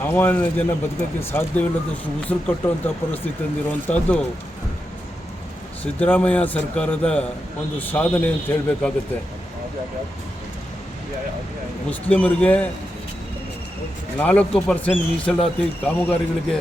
ಸಾಮಾನ್ಯ ಜನ ಬದುಕೋಕ್ಕೆ ಸಾಧ್ಯವಿಲ್ಲದಷ್ಟು ಉಸಿರು ಕಟ್ಟುವಂಥ ಪರಿಸ್ಥಿತಿ ತಂದಿರುವಂಥದ್ದು ಸಿದ್ದರಾಮಯ್ಯ ಸರ್ಕಾರದ ಒಂದು ಸಾಧನೆ ಅಂತ ಹೇಳಬೇಕಾಗುತ್ತೆ. ಮುಸ್ಲಿಮರಿಗೆ ನಾಲ್ಕು ಪರ್ಸೆಂಟ್ ಮೀಸಲಾತಿ ಕಾಮಗಾರಿಗಳಿಗೆ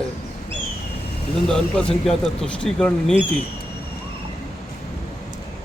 ಇದೊಂದು ಅಲ್ಪಸಂಖ್ಯಾತ ತುಷ್ಟೀಕರಣ ನೀತಿ.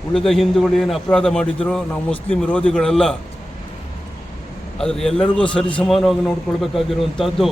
ಉಳಿದ ಹಿಂದೂಗಳು ಏನು ಅಪರಾಧ ಮಾಡಿದ್ರು? ನಾವು ಮುಸ್ಲಿಂ ವಿರೋಧಿಗಳಲ್ಲ. ಆದರೆ ಎಲ್ಲರಿಗೂ ಸರಿಸಮಾನವಾಗಿ ನೋಡ್ಕೊಳ್ಬೇಕಾಗಿರುವಂಥದ್ದು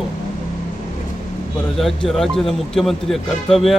ರಾಜ್ಯ, ರಾಜ್ಯದ ಮುಖ್ಯಮಂತ್ರಿಯ ಕರ್ತವ್ಯ.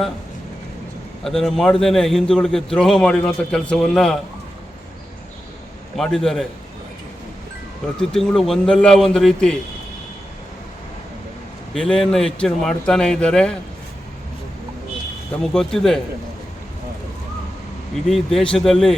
ಅದನ್ನು ಮಾಡದೇನೆ ಹಿಂದೂಗಳಿಗೆ ದ್ರೋಹ ಮಾಡಿರುವಂಥ ಕೆಲಸವನ್ನು ಮಾಡಿದ್ದಾರೆ. ಪ್ರತಿ ತಿಂಗಳು ಒಂದಲ್ಲ ಒಂದು ರೀತಿ ಬೆಲೆಯನ್ನು ಹೆಚ್ಚಿನ ಮಾಡ್ತಾನೇ ಇದ್ದಾರೆ. ತಮಗೆ ಗೊತ್ತಿದೆ, ಇಡೀ ದೇಶದಲ್ಲಿ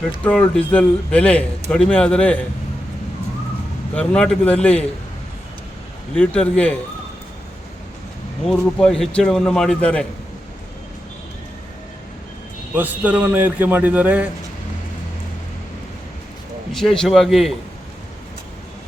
ಪೆಟ್ರೋಲ್, ಡೀಸೆಲ್ ಬೆಲೆ ಕಡಿಮೆ ಆದರೆ ಕರ್ನಾಟಕದಲ್ಲಿ ಲೀಟರ್ಗೆ ಮೂರು ರೂಪಾಯಿ ಹೆಚ್ಚಳವನ್ನು ಮಾಡಿದ್ದಾರೆ. ಬಸ್ ದರವನ್ನು ಏರಿಕೆ ಮಾಡಿದ್ದಾರೆ. ವಿಶೇಷವಾಗಿ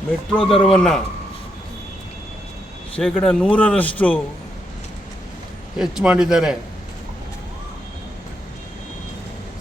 ಮೆಟ್ರೋ ದರವನ್ನು ಶೇಕಡ ನೂರರಷ್ಟು ಹೆಚ್ಚು ಮಾಡಿದ್ದಾರೆ.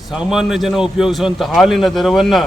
ಸಾಮಾನ್ಯ ಜನ ಉಪಯೋಗಿಸುವಂಥ ಹಾಲಿನ ದರವನ್ನು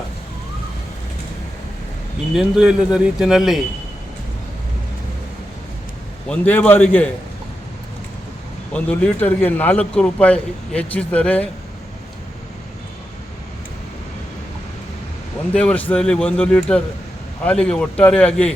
ಇನ್ನೆಂದೂ ಇಲ್ಲದ ರೀತಿಯಲ್ಲಿ ಒಂದೇ ಬಾರಿಗೆ ಒಂದು ಲೀಟರ್ಗೆ ನಾಲ್ಕು ರೂಪಾಯಿ ಹೆಚ್ಚಿಸಿದರೆ ಒಂದೇ ವರ್ಷದಲ್ಲಿ ಒಂದು ಲೀಟರ್ ಹಾಲಿಗೆ ಒಟ್ಟಾರೆಯಾಗಿ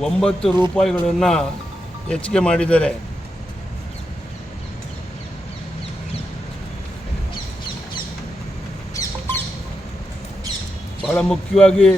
ಒಂಬತ್ತು ರೂಪಾಯಿಗಳನ್ನು ಹೆಚ್ಚಿಗೆ ಮಾಡಿದ್ದಾರೆ ಬಹಳ ಮುಖ್ಯವಾಗಿ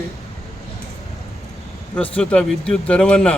ಪ್ರಸ್ತುತ ವಿದ್ಯುತ್ ದರವನ್ನು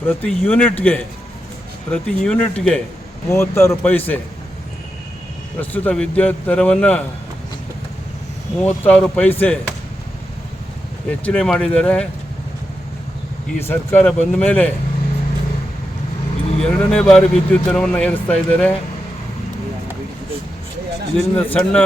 ಪ್ರತಿ ಯೂನಿಟ್ಗೆ ಪ್ರತಿ ಯೂನಿಟ್ಗೆ ಮೂವತ್ತಾರು ಪೈಸೆ, ಪ್ರಸ್ತುತ ವಿದ್ಯುತ್ ದರವನ್ನು ಮೂವತ್ತಾರು ಪೈಸೆ ಹೆಚ್ಚಳ ಮಾಡಿದ್ದಾರೆ. ಈ ಸರ್ಕಾರ ಬಂದ ಮೇಲೆ ಇದು ಎರಡನೇ ಬಾರಿ ವಿದ್ಯುತ್ ದರವನ್ನು ಏರಿಸ್ತಾ ಇದ್ದಾರೆ. ಇದರಿಂದ ಸಣ್ಣ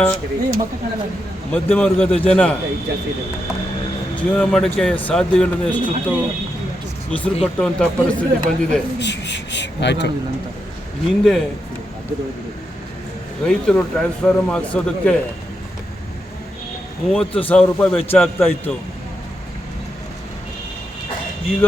ಮಧ್ಯಮ ವರ್ಗದ ಜನ ಜೀವನ ಮಾಡೋಕ್ಕೆ ಸಾಧ್ಯವಿಲ್ಲದಷ್ಟು ಉಸಿರು ಕಟ್ಟುವಂಥ ಪರಿಸ್ಥಿತಿ ಬಂದಿದೆ. ಹಿಂದೆ ರೈತರು ಟ್ರಾನ್ಸ್ಫಾರ್ಮ್ ಹಾಕ್ಸೋದಕ್ಕೆ ಮೂವತ್ತು ಸಾವಿರ ರೂಪಾಯಿ ವೆಚ್ಚ ಆಗ್ತಾ ಇತ್ತು. ಈಗ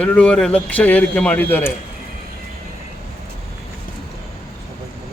ಎರಡೂವರೆ ಲಕ್ಷ ಏರಿಕೆ ಮಾಡಿದ್ದಾರೆ.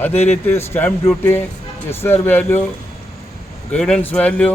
ಅದೇ ರೀತಿ stamp duty S R value guidance value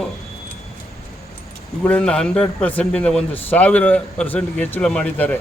ಇವುಗಳನ್ನು ಹಂಡ್ರೆಡ್ ಪರ್ಸೆಂಟಿಂದ ಒಂದು ಸಾವಿರ ಪರ್ಸೆಂಟ್ಗೆ ಹೆಚ್ಚಳ ಮಾಡಿದ್ದಾರೆ.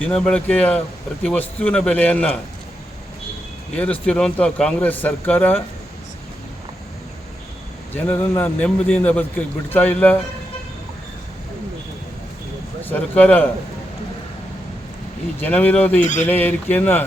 ದಿನ ಬಳಕೆಯ ಪ್ರತಿ ವಸ್ತುವಿನ ಬೆಲೆಯನ್ನು ಏರಿಸ್ತಿರುವಂಥ ಕಾಂಗ್ರೆಸ್ ಸರ್ಕಾರ ಜನರನ್ನು ನೆಮ್ಮದಿಯಿಂದ ಬದುಕಿ ಬಿಡ್ತಾ ಇಲ್ಲ. ಸರ್ಕಾರ ಈ ಜನವಿರೋಧಿ ಬೆಲೆ ಏರಿಕೆಯನ್ನು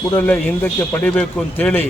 ಕೂಡಲೇ ಹಿಂದಕ್ಕೆ ಪಡಿಬೇಕು ಅಂತೇಳಿ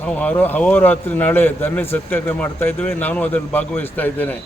ನಾವು ಹರೋ ಅಹೋರಾತ್ರಿ ನಾಳೆ ಧರಣಿ ಸತ್ಯಾಗ್ರಹ ಮಾಡ್ತಾ ಇದ್ದೇವೆ. ನಾನು ಅದರಲ್ಲಿ ಭಾಗವಹಿಸ್ತಾ ಇದ್ದೇನೆ.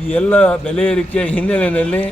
ಈ ಎಲ್ಲ ಬೆಲೆ ಏರಿಕೆಯ ಹಿನ್ನೆಲೆಯಲ್ಲಿ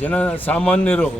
ಜನ ಸಾಮಾನ್ಯರು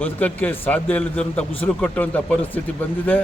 ಬದುಕಕ್ಕೆ ಸಾಧ್ಯ ಇಲ್ಲದಿರುವಂಥ ಉಸಿರು ಕಟ್ಟುವಂಥ ಪರಿಸ್ಥಿತಿ ಬಂದಿದೆ.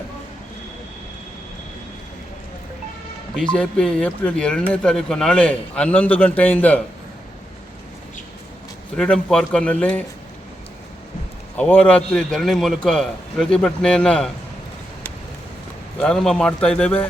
ಬಿ ಜೆ ಪಿ ಏಪ್ರಿಲ್ ಎರಡನೇ ತಾರೀಕು ನಾಳೆ ಹನ್ನೊಂದು ಗಂಟೆಯಿಂದ ಫ್ರೀಡಮ್ ಪಾರ್ಕನಲ್ಲಿ ಅಹೋರಾತ್ರಿ ಧರಣಿ ಮೂಲಕ ಪ್ರತಿಭಟನೆಯನ್ನು ಪ್ರಾರಂಭ ಮಾಡ್ತಾ ಇದ್ದೇವೆ.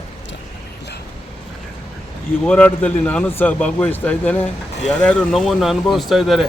ಈ ಹೋರಾಟದಲ್ಲಿ ನಾನು ಸಹ ಭಾಗವಹಿಸ್ತಾ ಇದ್ದೇನೆ. ಯಾರ್ಯಾರು ನೋವನ್ನು ಅನುಭವಿಸ್ತಾ ಇದ್ದಾರೆ,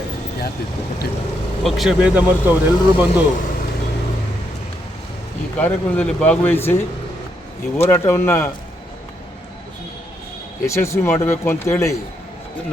ಪಕ್ಷ ಭೇದ ಮರೆತು ಅವರೆಲ್ಲರೂ ಬಂದು ಈ ಕಾರ್ಯಕ್ರಮದಲ್ಲಿ ಭಾಗವಹಿಸಿ ಈ ಹೋರಾಟವನ್ನು ಯಶಸ್ವಿ ಮಾಡಬೇಕು ಅಂತೇಳಿ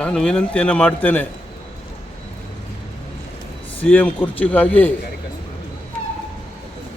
ನಾನು ವಿನಂತಿಯನ್ನು ಮಾಡ್ತೇನೆ. ಸಿ ಎಂ ಕುರ್ಚಿಗಾಗಿ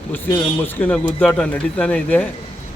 ಮುಸ್ಲಿ ಮುಸ್ಕಿನ ಗುದ್ದಾಟ ನಡೀತಾನೇ ಇದೆ.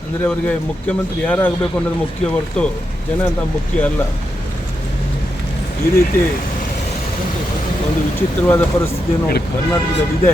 ಅಂದರೆ ಅವರಿಗೆ ಮುಖ್ಯಮಂತ್ರಿ ಯಾರಾಗಬೇಕು ಅನ್ನೋದು ಮುಖ್ಯ ಹೊರತು ಜನ ಅಂತ ಮುಖ್ಯ ಅಲ್ಲ. ಈ ರೀತಿ ಒಂದು ವಿಚಿತ್ರವಾದ ಪರಿಸ್ಥಿತಿಯನ್ನು ಕರ್ನಾಟಕದಲ್ಲಿದೆ.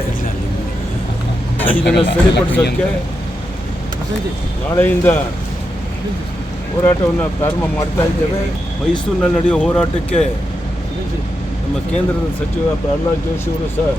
ಇದನ್ನು ಸರಿಪಡಿಸೋಕ್ಕೆ ನಾಳೆಯಿಂದ ಹೋರಾಟವನ್ನು ಪ್ರಾರಂಭ ಮಾಡ್ತಾ ಇದ್ದೇವೆ. ಮೈಸೂರಿನಲ್ಲಿ ನಡೆಯುವ ಹೋರಾಟಕ್ಕೆ ನಮ್ಮ ಕೇಂದ್ರದ ಸಚಿವ ಪ್ರಹ್ಲಾದ್ ಜೋಶಿ ಅವರು ಸಹ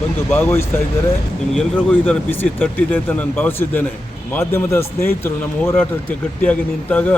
ಬಂದು ಭಾಗವಹಿಸ್ತಾ ಇದ್ದಾರೆ. ನಿಮ್ಗೆಲ್ರಿಗೂ ಇದರ ಬಿಸಿ ತಟ್ಟಿದೆ ಅಂತ ನಾನು ಭಾವಿಸಿದ್ದೇನೆ. ಮಾಧ್ಯಮದ ಸ್ನೇಹಿತರು ನಮ್ಮ ಹೋರಾಟಕ್ಕೆ ಗಟ್ಟಿಯಾಗಿ ನಿಂತಾಗ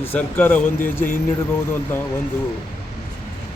ಈ ಸರ್ಕಾರ ಒಂದು ಹೆಜ್ಜೆ ಹಿನ್ನಿಡಬಹುದು ಅಂತ ಒಂದು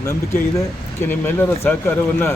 ನಂಬಿಕೆ ಇದೆ. ಅದಕ್ಕೆ ನಿಮ್ಮೆಲ್ಲರ ಸಹಕಾರವನ್ನು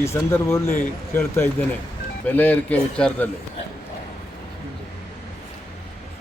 ಈ ಸಂದರ್ಭದಲ್ಲಿ ಕೇಳ್ತಾ ಇದ್ದೇನೆ. ಬೆಲೆ ಏರಿಕೆ ವಿಚಾರದಲ್ಲಿ.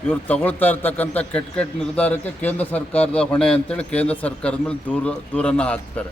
ಇವ್ರು ತಗೊಳ್ತಾ ಇರ್ತಕ್ಕಂಥ ಕೆಟ್ಟ ಕೆಟ್ಟ ನಿರ್ಧಾರಕ್ಕೆ ಕೇಂದ್ರ ಸರ್ಕಾರದ ಹೊಣೆ ಅಂತೇಳಿ ಕೇಂದ್ರ ಸರ್ಕಾರದ ಮೇಲೆ ದೂರ, ದೂರನ್ನು ಹಾಕ್ತಾರೆ.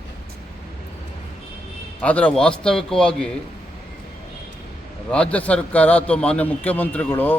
ಆದರೆ ವಾಸ್ತವಿಕವಾಗಿ ರಾಜ್ಯ ಸರ್ಕಾರ ಅಥವಾ ಮಾನ್ಯ ಮುಖ್ಯಮಂತ್ರಿಗಳು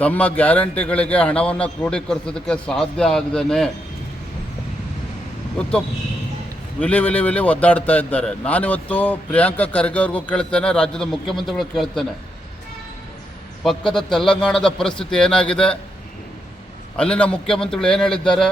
ತಮ್ಮ ಗ್ಯಾರಂಟಿಗಳಿಗೆ ಹಣವನ್ನು ಕ್ರೋಢೀಕರಿಸೋದಕ್ಕೆ ಸಾಧ್ಯ ಆಗದೇನೆ ಇವತ್ತು ವಿಲಿ ವಿಲಿ ವಿಲಿ ಒದ್ದಾಡ್ತಾ ಇದ್ದಾರೆ. ನಾನಿವತ್ತು ಪ್ರಿಯಾಂಕಾ ಖರ್ಗೆ ಅವ್ರಿಗೂ ಕೇಳ್ತೇನೆ, ರಾಜ್ಯದ ಮುಖ್ಯಮಂತ್ರಿಗಳು ಕೇಳ್ತೇನೆ. ಪಕ್ಕದ ತೆಲಂಗಾಣದ ಪರಿಸ್ಥಿತಿ ಏನಾಗಿದೆ? ಅಲ್ಲಿನ ಮುಖ್ಯಮಂತ್ರಿಗಳು ಏನು ಹೇಳಿದ್ದಾರೆ?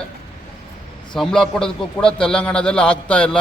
ಸಂಬಳ ಕೊಡೋದಕ್ಕೂ ಕೂಡ ತೆಲಂಗಾಣದಲ್ಲಿ ಆಗ್ತಾ ಇಲ್ಲ.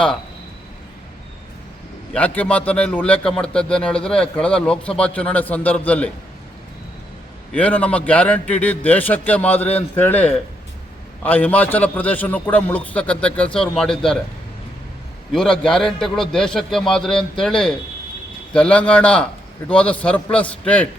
ಯಾಕೆ ಮಾತನ್ನು ಇಲ್ಲಿ ಉಲ್ಲೇಖ ಮಾಡ್ತಾ ಇದ್ದೇನೆ ಹೇಳಿದ್ರೆ, ಕಳೆದ ಲೋಕಸಭಾ ಚುನಾವಣೆ ಸಂದರ್ಭದಲ್ಲಿ ಏನು ನಮ್ಮ ಗ್ಯಾರಂಟಿ ಇಡೀ ದೇಶಕ್ಕೆ ಮಾದರಿ ಅಂಥೇಳಿ ಆ ಹಿಮಾಚಲ ಪ್ರದೇಶನೂ ಕೂಡ ಮುಳುಗಿಸ್ತಕ್ಕಂಥ ಕೆಲಸ ಅವರು ಮಾಡಿದ್ದಾರೆ. ಇವರ ಗ್ಯಾರಂಟಿಗಳು ದೇಶಕ್ಕೆ ಮಾದರಿ ಅಂತೇಳಿ Telangana it was a surplus state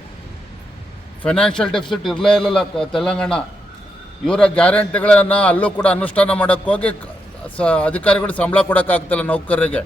financial deficit ಇರಲೇ ಇರಲಿಲ್ಲ ತೆಲಂಗಾಣ. ಇವರ ಗ್ಯಾರಂಟಿಗಳನ್ನು ಅಲ್ಲೂ ಕೂಡ ಅನುಷ್ಠಾನ ಮಾಡೋಕ್ಕೋಗಿ ಸ ಅಧಿಕಾರಿಗಳು ಸಂಬಳ ಕೊಡೋಕ್ಕಾಗ್ತಿಲ್ಲ ನೌಕರರಿಗೆ.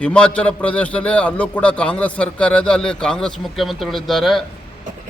ಹಿಮಾಚಲ ಪ್ರದೇಶದಲ್ಲಿ ಅಲ್ಲೂ ಕೂಡ ಕಾಂಗ್ರೆಸ್ ಸರ್ಕಾರ ಇದೆ, ಅಲ್ಲಿ ಕಾಂಗ್ರೆಸ್ ಮುಖ್ಯಮಂತ್ರಿಗಳಿದ್ದಾರೆ.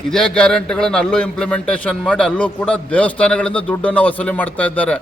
ಇದೇ ಗ್ಯಾರಂಟಿಗಳನ್ನು ಅಲ್ಲೂ ಇಂಪ್ಲಿಮೆಂಟೇಷನ್ ಮಾಡಿ ಅಲ್ಲೂ ಕೂಡ ದೇವಸ್ಥಾನಗಳಿಂದ ದುಡ್ಡನ್ನು ವಸೂಲಿ ಮಾಡ್ತಾ ಇದ್ದಾರೆ.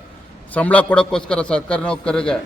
ಸಂಬಳ ಕೊಡೋಕ್ಕೋಸ್ಕರ ಸರ್ಕಾರಿ ನೌಕರರಿಗೆ.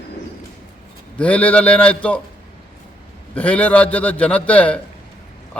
ದೆಹಲಿದಲ್ಲಿ ಏನಾಯಿತು ದೆಹಲಿ ರಾಜ್ಯದ ಜನತೆ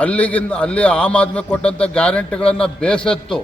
ಅಲ್ಲಿಗಿಂದ ಅಲ್ಲಿ ಆಮ್ ಆದ್ಮಿ ಕೊಟ್ಟಂಥ ಗ್ಯಾರಂಟಿಗಳನ್ನು ಬೇಸತ್ತು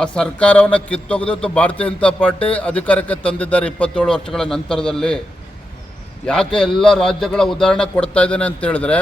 ಆ ಸರ್ಕಾರವನ್ನು ಕಿತ್ತೊಗೆದಿತ್ತು ಭಾರತೀಯ ಜನತಾ ಪಾರ್ಟಿ ಅಧಿಕಾರಕ್ಕೆ ತಂದಿದ್ದಾರೆ ಇಪ್ಪತ್ತೇಳು ವರ್ಷಗಳ ನಂತರದಲ್ಲಿ. ಯಾಕೆ ಎಲ್ಲ ರಾಜ್ಯಗಳ ಉದಾಹರಣೆ ಕೊಡ್ತಾ ಇದ್ದೇನೆ ಅಂತ ಹೇಳಿದ್ರೆ,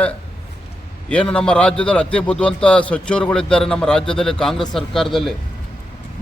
ಏನು ನಮ್ಮ ರಾಜ್ಯದಲ್ಲಿ ಅತಿ ಬುದ್ಧಿವಂತ ಸಚಿವರುಗಳಿದ್ದಾರೆ ನಮ್ಮ ರಾಜ್ಯದಲ್ಲಿ ಕಾಂಗ್ರೆಸ್ ಸರ್ಕಾರದಲ್ಲಿ.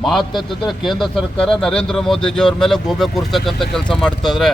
ಮಾತಂತಿದ್ರೆ ಕೇಂದ್ರ ಸರ್ಕಾರ ನರೇಂದ್ರ ಮೋದಿಜಿಯವ್ರ ಮೇಲೆ ಗೂಬೆ ಕೂರಿಸ್ತಕ್ಕಂಥ ಕೆಲಸ ಮಾಡ್ತಾ ಇದ್ದಾರೆ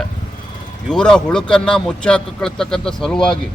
ಇವರ ಹುಳುಕನ್ನು ಮುಚ್ಚಾಕಳ್ತಕ್ಕಂಥ ಸಲುವಾಗಿ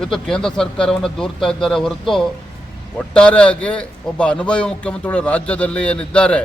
ಇವತ್ತು ಕೇಂದ್ರ ಸರ್ಕಾರವನ್ನು ದೂರ್ತಾ ಇದ್ದಾರೆ ಹೊರತು ಒಟ್ಟಾರೆಯಾಗಿ ಒಬ್ಬ ಅನುಭವಿ ಮುಖ್ಯಮಂತ್ರಿಗಳು ರಾಜ್ಯದಲ್ಲಿ ಏನಿದ್ದಾರೆ,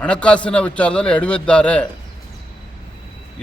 ಹಣಕಾಸಿನ ವಿಚಾರದಲ್ಲಿ ಎಡವಿದ್ದಾರೆ.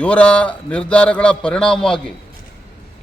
ಇವರ ನಿರ್ಧಾರಗಳ ಪರಿಣಾಮವಾಗಿ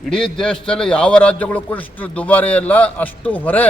ಇಡೀ ದೇಶದಲ್ಲಿ ಯಾವ ರಾಜ್ಯಗಳು ಕೂಡ ಇಷ್ಟು ದುಬಾರಿ ಅಲ್ಲ, ಅಷ್ಟು ಹೊರೆ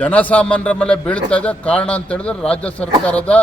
ಜನಸಾಮಾನ್ಯರ ಮೇಲೆ ಬೀಳ್ತಾ ಇದೆ. ಕಾರಣ ಅಂತ ಹೇಳಿದ್ರೆ ರಾಜ್ಯ ಸರ್ಕಾರದ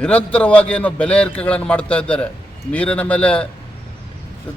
ನಿರಂತರವಾಗಿ ಏನು ಬೆಲೆ ಏರಿಕೆಗಳನ್ನು ಮಾಡ್ತಾ ಇದ್ದಾರೆ. ನೀರಿನ ಮೇಲೆ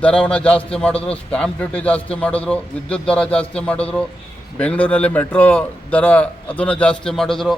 ದರವನ್ನು ಜಾಸ್ತಿ ಮಾಡಿದ್ರು ಸ್ಟ್ಯಾಂಪ್ ಡ್ಯೂಟಿ ಜಾಸ್ತಿ ಮಾಡಿದ್ರು, ವಿದ್ಯುತ್ ದರ ಜಾಸ್ತಿ ಮಾಡಿದ್ರು, ಬೆಂಗಳೂರಿನಲ್ಲಿ ಮೆಟ್ರೋ ದರ ಅದನ್ನು ಜಾಸ್ತಿ ಮಾಡಿದ್ರು.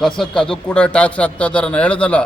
ಕಸಕ್ಕೆ ಅದು ಕೂಡ ಟ್ಯಾಕ್ಸ್ ಹಾಕ್ತಾ ಇದ್ದಾರೆ. ನಾನು ಹೇಳ್ದಲ್ಲ,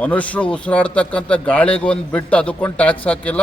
ಮನುಷ್ಯರು ಉಸಿರಾಡ್ತಕ್ಕಂಥ ಗಾಳಿಗೆ ಒಂದು ಬಿಟ್ಟು ಅದಕ್ಕೊಂದು ಟ್ಯಾಕ್ಸ್ ಹಾಕಿಲ್ಲ.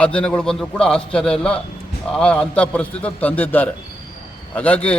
ಆ ದಿನಗಳು ಬಂದರೂ ಕೂಡ ಆಶ್ಚರ್ಯ ಇಲ್ಲ. ಅಂಥ ಪರಿಸ್ಥಿತಿ ತಂದಿದ್ದಾರೆ. ಹಾಗಾಗಿ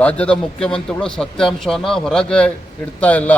ರಾಜ್ಯದ ಮುಖ್ಯಮಂತ್ರಿಗಳು ಸತ್ಯಾಂಶವನ್ನು ಹೊರಗೆ ಇಡ್ತಾ ಇಲ್ಲ.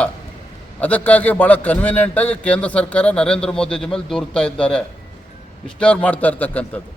ಅದಕ್ಕಾಗಿ ಭಾಳ ಕನ್ವೀನಿಯೆಂಟಾಗಿ ಕೇಂದ್ರ ಸರ್ಕಾರ ನರೇಂದ್ರ ಮೋದಿಜಿ ಮೇಲೆ ದೂರ್ತಾ ಇದ್ದಾರೆ. ಇಷ್ಟೇ ಅವ್ರು ಮಾಡ್ತಾ ಇರ್ತಕ್ಕಂಥದ್ದು.